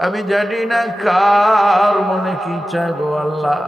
আমি জানি না কার মনে কি চাই গো আল্লাহ।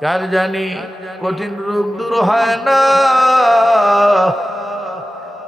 কার জানি কঠিন রোগ দূর হয় না।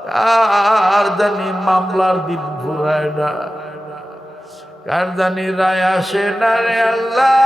কার জানি মামলার দিন ঘুরায় না। কার জানি রায় আসে না রে আল্লাহ।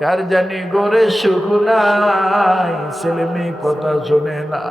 কার জানি গড়ে সুখ নাই? ছেলে মেয়ে কথা শোনে না।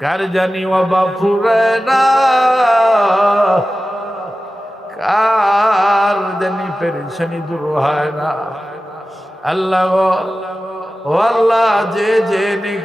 কার জানি বাবা ফুরে না? কার জানি পেরেশানি দূর হয় না। আল্লাহ ও আল্লাহ যে যে নেক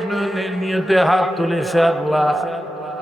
নিয়তে হাত তুলেছে আল্লাহ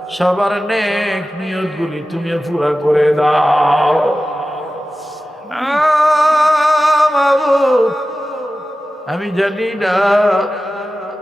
সবার নেক নিয়ত গুলি তুমি পুরা করে দাও। আহ, আমি জানি না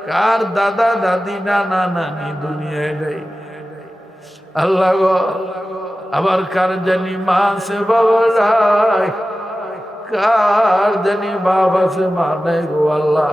কার দাদা, দাদি, নানা, নানি দুনিয়ায় নেই। আল্লাহ গো, আবার কার জানি মা সে বাবা কার জানি বাবা সে মা নাই গো আল্লাহ?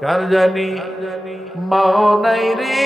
কার জানি মাও নাই রে?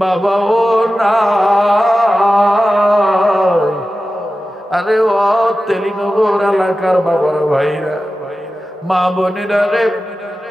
বাবাও নাই। আরে ও তেলিনগর এলাকার বাবার ভাইরা। মা বোনেরা রে,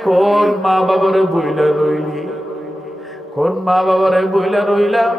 কোন মা বাবার বইলা রইলি? কোন মা বাবারে বইলা রইলাম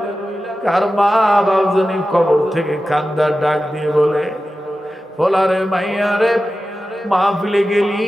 কার মা বাপ জানি কবর থেকে কান্দার ডাক দিয়ে বলে বলারে মাইয়া রে মা ফিলে গেলি?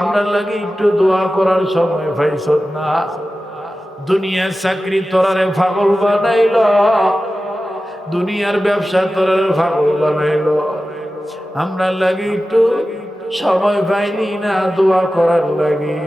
আমরা লাগে একটু দোয়া করার সময় পাইছ না। দুনিয়ার চাকরি তোরারে পাগল বানাইল। দুনিয়ার ব্যবসা তোরারে পাগল বানাইল আমরা লাগে একটু সময় পাইনি না দোয়া করার লাগে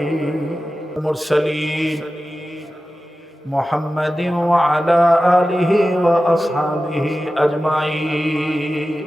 মুরসালিন محمد وعلى آله وأصحابه أجمعين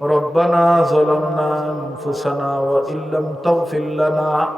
ربنا ظلمنا أنفسنا وإن لم تغفر لنا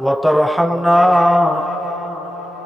وترحمنا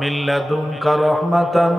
মিল্লাদুনক রহমাতান,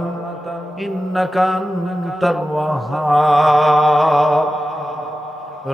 ইন্নাকা আনতার ওয়াহাব।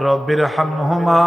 রব্বির হামহুমা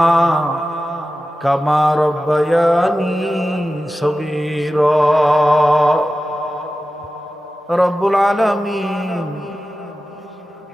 কামা রব্বায়ানি সগীরা। রব্বুল আলামিন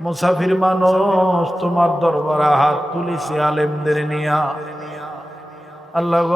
মুসাফির মানুষ তোমার দরবারে হাত তুলিছি, আলেমদের নিয়া। আল্লাহ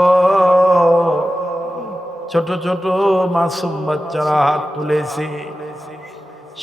ছোট ছোট মাসুম বাচ্চারা হাত তুলেছে।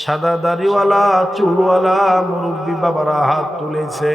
সাদা দাড়িওয়ালা, চুলওয়ালা মুরব্বী বাবারা হাত তুলেছে।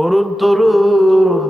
অরুণ তরুণ,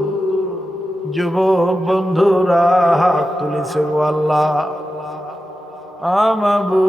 যুবক বন্ধুরা হাত তুলেছে গো আল্লাহ। আমাবু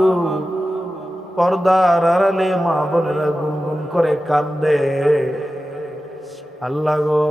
পর্দার আড়ালে মা বোনেরা গুনগুন করে কান্দে। আল্লাহ গো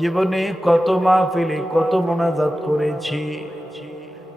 জীবনে কত মাহফিলে কত মোনাজাত করেছি।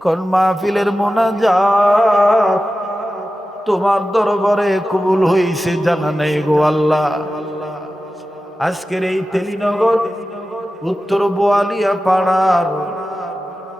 কোন মাহফিলের মোনাজাত তোমার দরবারে কবুল হইছে জানা নেই গো আল্লাহ। আজকের এই তেলিনগর, উত্তর বোয়ালিয়া পাড়ার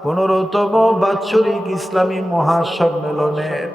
পনেরোতম বাৎসরিক ইসলামী মহাসম্মেলনের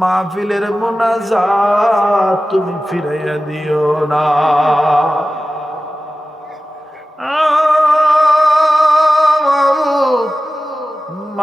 মাহফিলের মোনাজাত তুমি ফিরাইয়া দিও না।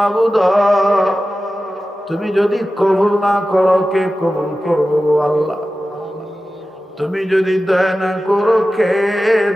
মাবুদ, তুমি যদি কবুল না করো, কে কবুল করব আল্লাহ? তুমি যদি দয়া না করো, কে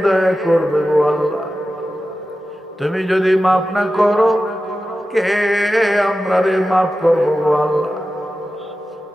দয়া করবে আল্লাহ? তুমি যদি মাফ না করো, কে আমরা রে মাফ করব আল্লাহ?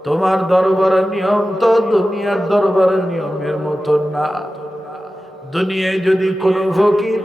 তোমার দরবারের নিয়ম তো দুনিয়ার দরবারের নিয়মের মতো না। দুনিয়ায় যদি কোনো ফকির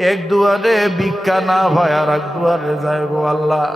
এক দুয়ারে ভিক্ষা না হয় আর এক দুয়ারে যায় গো আল্লাহ।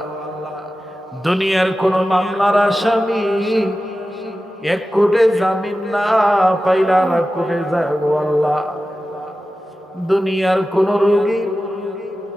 দুনিয়ার কোন মামলার আসামি এক কোটে জামিন না পাইলা আর এক কোটে যায় গো আল্লাহ। দুনিয়ার কোন রোগী,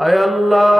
আয় আল্লাহ,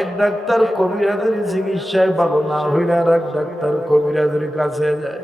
এক ডাক্তার কবিরাজের চিকিৎসায় ভালো না হইলে আর এক ডাক্তার কবিরাজের কাছে যায়।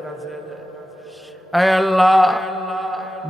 আয় আল্লাহ,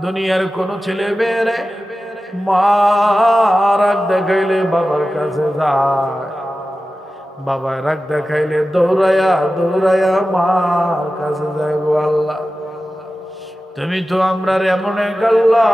দুনিয়ার কোন ছেলে মেয়েরে মা রাগ দেখাইলে বাবার কাছে যায়। বাবা রাগ দেখাইলে দৌড়ায়া দৌড়ায়া মার কাছে যায় গো আল্লাহ। তুমি তো আমরা এমন এক আল্লাহ।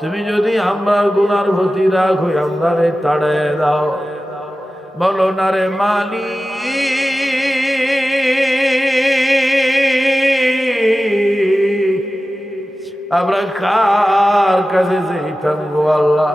তুমি যদি আমরা গুনার প্রতি রাগ হই আমরা রে তাড়ায় দাও। বলো না রে মানি আমরা কার কাছে যেতাম গো আল্লাহ?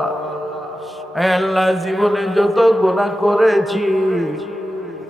আল্লাহ জীবনে যত গোনা করেছি,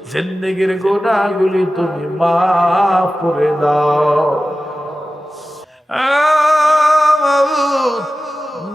জিন্দগির গোনাগুলি তুমি মাফ করে দাও।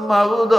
মাবুদ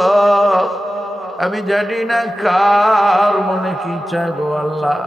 আমি জানি না কার মনে কি গো আল্লাহ।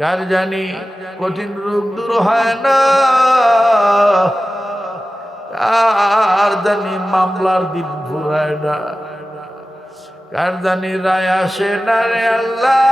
কার জানি কঠিন রোগ দূর হয় না। কার জানি মামলার দিন ঘুরায় না। কার জানি রায় আসে না রে আল্লাহ।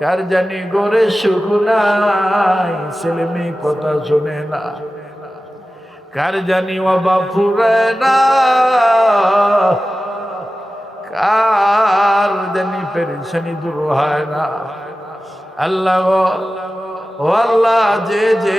কার জানি গড়ে সুখ নাই ছেলে মেয়ে কথা শোনে না। কার জানি বাবা ফুরে না। কার জানি পেরেছানি দূর হয় না। আল্লাহ গো, ও আল্লাহ যে যে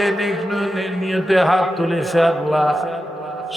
নিয়তে হাত তুলেছে আল্লাহ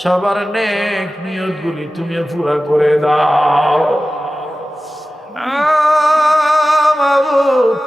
সবার নেক নিয়ত গুলি তুমি পুরা করে দাও। মাবুদ,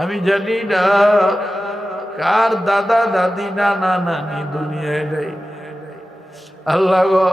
আমি জানি না কার দাদা দাদি নানা নানি দুনিয়ায় নেই। আল্লাহ গো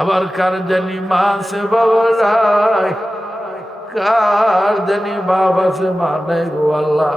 আবার কার জানি মা সে বাবা কার জানি বাবা সে মা নাই গো আল্লাহ।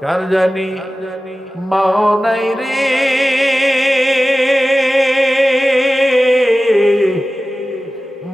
কার জানি? মাও নাই রে।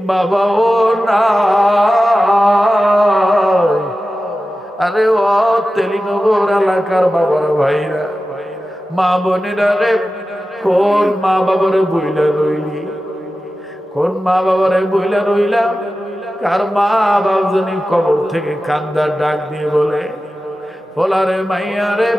বাবাও নাই। আরে ও তেলিনগর এলাকার বাবার ভাইরা। মা বোনেরা রে, কোন মা বাবারে বইলা রইলি? কোন মা বাবারে বইলা রইলাম কার মা বাবজনী কবর থেকে কান্দার ডাক দিয়ে বলে বলারে মাইয়া রে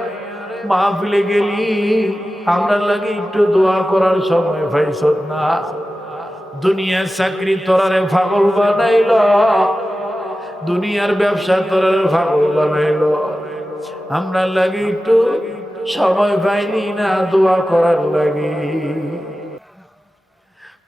মা ফিলে গেলি, আমরা লাগে একটু দোয়া করার সময় পাইছত না। দুনিয়ার চাকরি তোরারে পাগল বানাইল, দুনিয়ার ব্যবসা তোরারে পাগল বানাইল। আমরা লাগে একটু সময় পাইনি না দোয়া করার লাগি।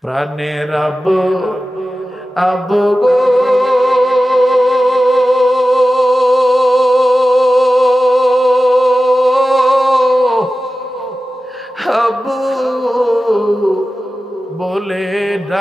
প্রাণের আব্বু আব্বু গো।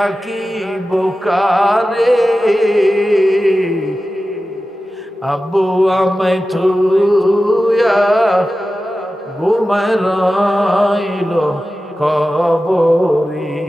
ডাকি বোকারে। আব্বু আমায় থুয়া ঘুমায় রইল কবরি।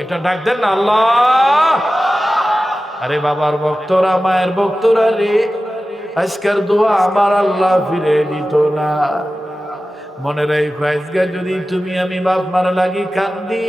এটা ডাক দেন না, আল্লাহ। আরে বাবার ভক্তরা, মায়ের ভক্তরা রে, আজকের দোয়া আমার আল্লাহ ফিরে দিত না। মনে রাখো আজকে যদি তুমি আমি বাপ মার লাগি কান্দি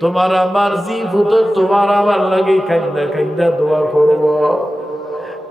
তোমার আমার জি ফুটো তোমার আমার লাগি কান্দা কান্দা দোয়া করব।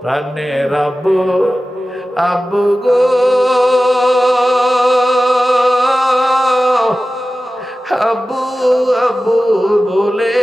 প্রাণের আব্বু আব্বু গো। আব্বু আব্বু বলে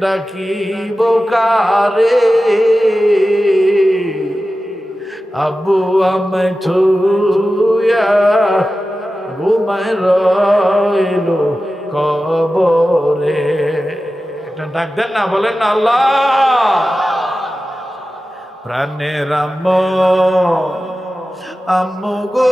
ডাকি বোকারে আব্বু, আমায় ছুয়া ঘুমায় রইল। কবরে। এটা ডাক দেন না, বলেন না, আল্লাহ। প্রাণের আম্ম, আম্মু গো।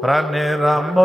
প্রাণের আম্ম,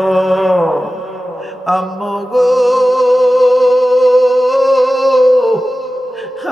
আম্মু গো।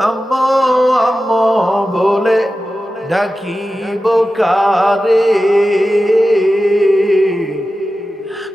আম্মু আম্মু বলে ডাকিব কারে?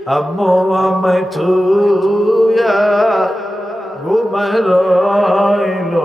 আম্মু আমায় থুয়া ঘুমায় রইল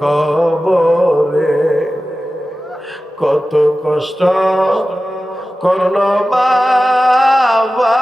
কবরে। কত কষ্ট করল বাবা।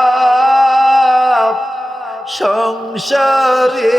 সংসারে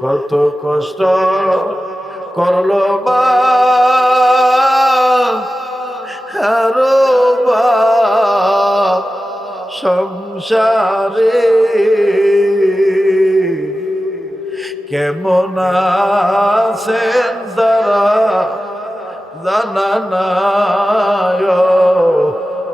কত কষ্ট করল বা সংসারে কেমন আছেন তারা জানা নাই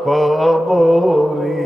কবরি।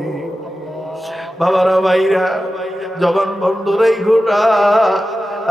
বাবারা, ভাইরা জবান বন্ধুরাই ঘোরা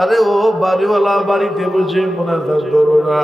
আরে ও বাড়িওয়ালা বাড়িতে বসে মোনাজাত করো না।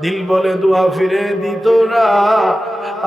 দিল বলে, দোয়া ফিরে দিত না।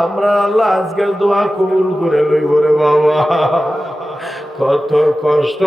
আমরা আল্লাহ আজকাল দোয়া কবুল করে লইব রে বাবা। কত কষ্ট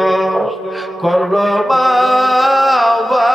করল বাবা।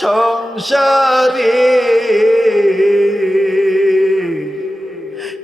সংসারে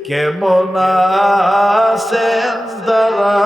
কেমন তারা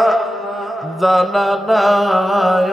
জানা নাই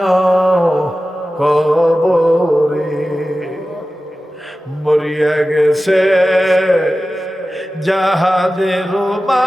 কবরে। মরিয়া গেছে মা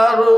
আরও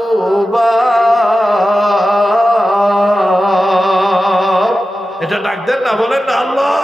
এটা ডাক দেন না বলেন না আল্লাহ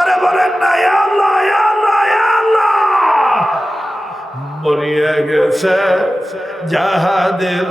আরে বলেন না ইয়া আল্লাহ ইয়া আল্লাহ ইয়া আল্লাহ মরিয়া গেছে যাহাদের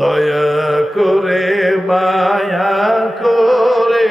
দয়া করে, মায়া করে,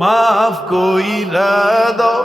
মাফ কইরা দাও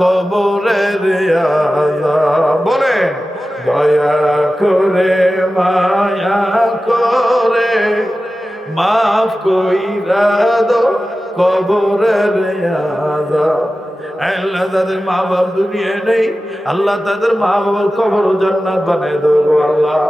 কবরের বলে দয়া করে, মায়া করে। মাফ কইরা দাও, কবরের আযাব আল্লাহ তাদের মা বাপ দুনিয়া নেই, আল্লাহ তাদের মা বাবার কবর জান্নাত বানায় দেবো আল্লাহ।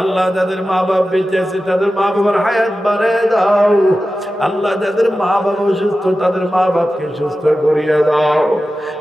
আল্লাহ যাদের মা বাপ বেঁচে আছে, তাদের মা বাবার হায়াত বাড়ায় দাও। আল্লাহ যাদের মা বাবা সুস্থ তাদের মা বাপকে সুস্থ করিয়া দাও।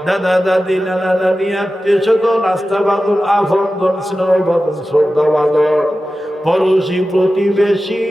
দাদা, দাদি, নানা, নানি, আত্মীয় স্বজন, আস্থা বাদল আফন্দন স্নেহ বাদল শ্রদ্ধা বাদল পড়োশি, প্রতিবেশী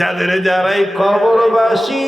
যাদের যারাই কবরবাসী,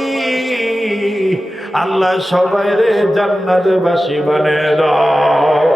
আল্লাহ সবাই রে জান্নাতবাসী বানিয়ে দাও।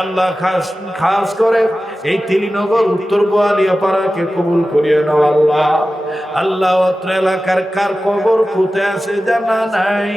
আল্লাহ, খাস খাস করে এই তিলিনগর উত্তর বোয়ালিয়া পাড়াকে কবুল করিয়ে নাও আল্লাহ। আল্লাহ, অত্র এলাকার কার কবর কোথায় আছে জানা নাই।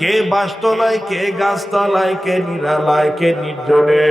কে বাসতলায়, কে গাছতলায়, কে নিরালায়, কে নির্জনে।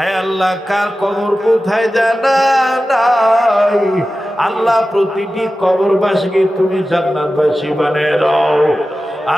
আয় আল্লাহ, কার কবর কোথায় জানা নাই? আল্লাহ প্রতিটি কবরবাসীকে তুমি জান্নাতবাসী বানিয়ে দাও।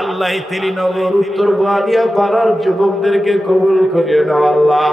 আল্লাহ তিরিনগর, উত্তর গোয়ালিয়া পাড়ার যুবকদেরকে কবুল করিয়ে নাও আল্লাহ।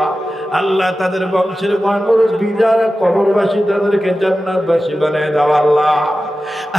আল্লাহ তাদের বংশের মানুষ বিজারা কবরবাসী তাদেরকে জান্নাতবাসী বানিয়ে দাও আল্লাহ।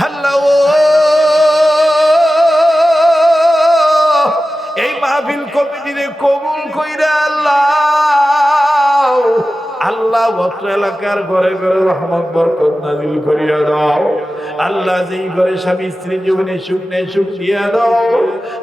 আল্লাহ এই মাহফিল কমিটিরে কবুল কইরা আল্লাহ অত্র এলাকার ঘরে ঘরে রহমত, বরকত নাজিল করিয়া দাও। আল্লাহ যেই ঘরে স্বামী, স্ত্রী জীবনে সুখ নেই, সুখ দিয়া দাও।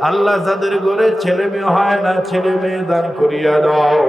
আল্লাহ যাদের ঘরে ছেলে মেয়ে হয় না, ছেলে মেয়ে দান করিয়া দাও।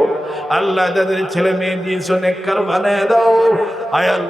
আল্লাহ যাদের ছেলে মেয়ে দিয়েছ, নেককার বানিয়ে দাও। আয়াল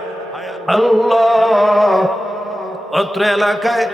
আল্লাহ। অত্র এলাকায়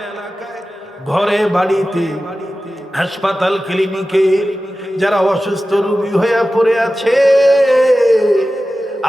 ঘরে, বাড়িতে, হাসপাতাল, ক্লিনিকে যারা অসুস্থ রোগী হয়ে পড়ে আছে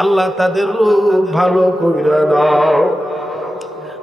আল্লাহ তাদের রোগ ভালো কইরা দাও।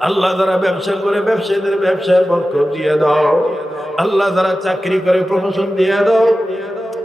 আল্লাহ যারা ব্যবসা করে ব্যবসায়ীদের ব্যবসায় বরকত দিয়ে দাও। আল্লাহ যারা চাকরি করে প্রমোশন দিয়ে দাও।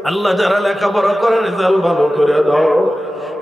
আল্লাহ যারা লেখাপড়া করে রেজাল্ট ভালো করে দাও।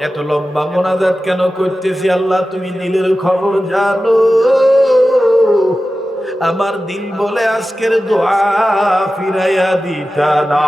এত লম্বা মোনাজাত কেন করতেছি আল্লাহ? তুমি দিলের খবর জানো। আমার দিল বলে আজকের দোয়া ফিরাইয়া দিতা না।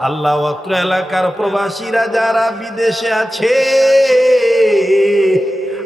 আল্লাহ অত্র এলাকার প্রবাসীরা যারা বিদেশে আছে,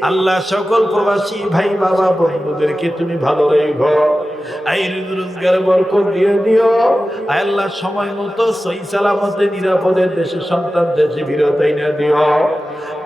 আল্লাহ সকল প্রবাসী ভাই, বাবা, বন্ধুদেরকে তুমি ভালো রেখো। আল্লাহ নিরাপদে সন্তান দেশে দিও।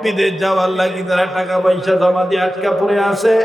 বিদেশ যারা টাকা পয়সা জমা দিয়ে আটকা পড়ে আছে,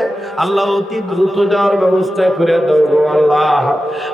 আল্লাহ অতি দ্রুত যাওয়ার ব্যবস্থা করে দাও আল্লাহ।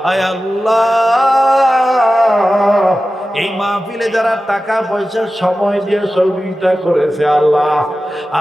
আয় আল্লাহ মাহফিলে যারা টাকা পয়সা, সময় দিয়ে সহযোগিতা করেছে আল্লাহ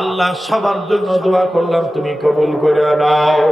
আল্লাহ সবার জন্য দোয়া করলাম, তুমি কবুল করে নাও।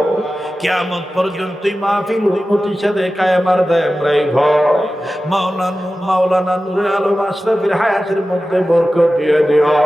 কেমন পর্যন্ত মাহফিল উন্নতির সাথে কায়ামার রাইঘ মাওলানা নুরে আলম আশরাফের হায়াতের মধ্যে দিয়ে দিও।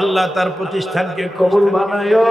আল্লাহ তার প্রতিষ্ঠানকে কবুল বানায়ও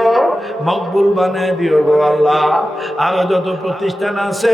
মকবুল বানায় দিও গো আল্লাহ। আরও যত প্রতিষ্ঠান আছে,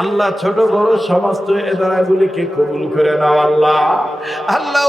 আল্লাহ ছোট বড় সমস্ত এদারাগুলিকে কবুল করে নাও আল্লাহ। আল্লাহ,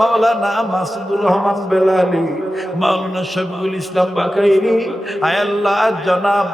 মাওলানা মাসুদুর রহমান বেলালি, মাওলানা শফিকুল ইসলাম বাকাইরি আয়াল্লাহ জনাব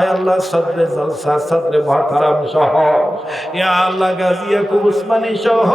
আয়াল্লাহ সদরে জলসা, সদরে সহ, ইয়া আল্লাহ গাজী ইয়াকুব উসমানী সহ,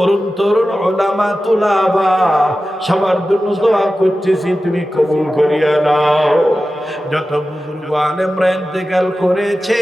অরুণ তরুণ ওলামা তুলাবা, সবার জন্য দোয়া করতেছি, তুমি কবুল করিয়া নাও। যত বুজুর্গ আলেমরা ইন্তেকাল করেছে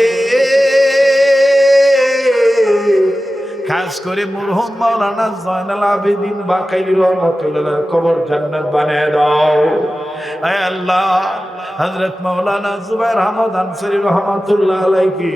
খাস করে মুরহম মাওলানা জয়নাল আবেদিন বাকাইলি রহমতুল্লাহ কবর জান্নাত বানিয়ে দাও। আয় আল্লাহ, হযরত মাওলানা জুবাইর আহমদ আনসারী রহমাতুল্লাহ আলাইহি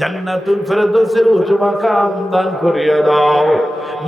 জান্নাতুল ফেরদৌসের উঁচু মাকাম দান করিয়া দাও।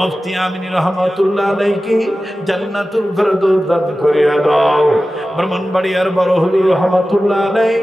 মুফতি আমিনী রহমাতুল্লাহ আলাইহি জান্নাতুল ফেরদৌস দান করিয়া দাও। ব্রাহ্মণবাড়িয়ার বড় হলি রহমাতুল্লাহ আলাই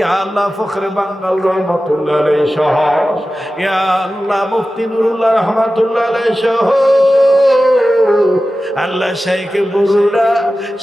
ইয়া আল্লাহ ফখরে বাঙ্গাল রহমাতুল্লাহ আলাই সহ। ইয়া আল্লাহ মুফতি নুরুল্লাহ রহমাতুল্লাহ সহ। আল্লাহ শেখে বরুড়া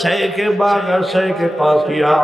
শেখে বাগা শেখে পাতিয়া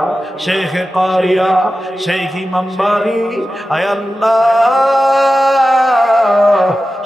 শেখে কারিয়া শেখ ইমাম্বারি আয় আল্লাহ।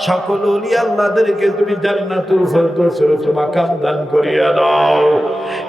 সকল অলি আল্লাহদেরকে তুমি জান্নাতুল ফেরদৌসের মাকাম দান করিয়া দাও।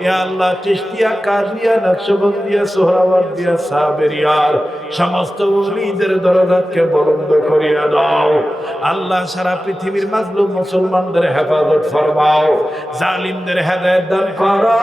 ইয়া আল্লাহ, চিশতিয়া কাজিয়া নকশবন্দিয়া, সোহরাওয়ার্দিয়া সাবেরিয়ার সমস্ত অলিদের দরজাতকে বলন্দ করিয়া দাও। আল্লাহ সারা পৃথিবীর মাজলুম মুসলমানদের হেফাজত ফরমাও, জালিমদের হেদায়েত দান করো।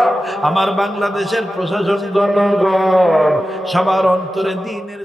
আমার বাংলাদেশের প্রশাসন, জনগণ, সবার অন্তরে দিনের